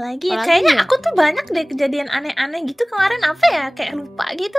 Apalagi, Apalagi kayaknya ya? aku tuh banyak deh kejadian aneh-aneh gitu kemarin apa ya kayak lupa gitu.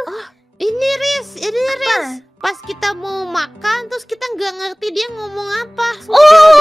Ini Riz, ini Apa? Riz. Pas kita mau makan terus kita nggak ngerti dia ngomong apa. Oh,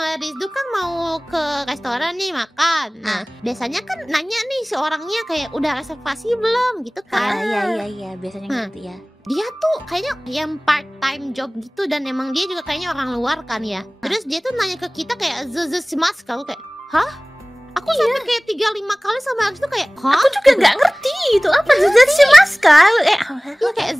sama Rizdu kan mau ke restoran nih makan. Nah, biasanya kan nanya nih si orangnya kayak udah reservasi belum gitu Ah, kan. iya iya iya biasanya Nah. gitu ya. Dia tuh kayaknya yang part time job gitu dan emang dia juga kayaknya orang luar kan ya. Terus dia tuh nanya ke kita kayak zuzu simas kalau kayak, "Hah?" Aku sampai kayak tiga lima kali sama Rizdu kayak, "Hah?" Aku juga nggak ngerti itu apa Zazatsi Maska. Eh, Iya kayak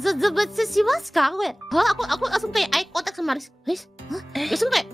kalau kayak, "Hah?" Aku aku langsung kayak eye contact sama Riz. Riz, hah? Terus aku kayak.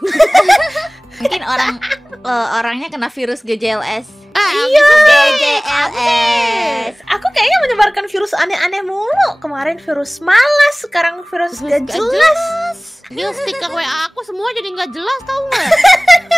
Mungkin orang eh, orangnya kena virus GJLS. Ah, iya. GJLS. Aku kayaknya menyebarkan virus aneh-aneh mulu. Kemarin virus malas, sekarang virus gak nggak jelas. Gila stiker WA aku semua jadi nggak jelas tau nggak?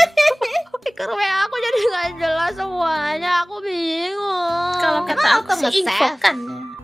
stiker WA aku jadi nggak jelas semuanya. Aku bingung. Kalau kata Emang aku sih nge-save? info kan.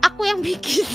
aku yang bikin.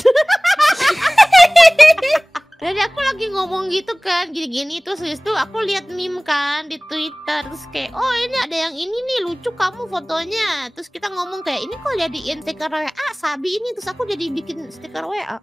Lagi ngomong gitu kan gini-gini. Terus habis itu aku lihat meme kan di Twitter. Terus kayak oh ini ada yang ini nih lucu kamu fotonya. Terus kita ngomong kayak ini kok jadiin stiker WA sabi ini. Terus aku jadi bikin stiker WA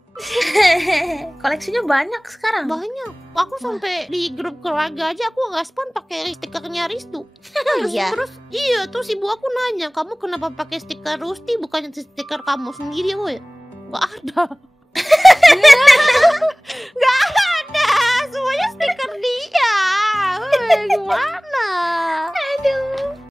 Koleksinya banyak sekarang. banyak. Aku sampai di grup keluarga aja aku respon pakai stikernya Ristu terus, iya. terus iya terus ibu aku nanya kamu kenapa pakai stiker Rusti bukannya stiker kamu sendiri woi gak ada gak ada semuanya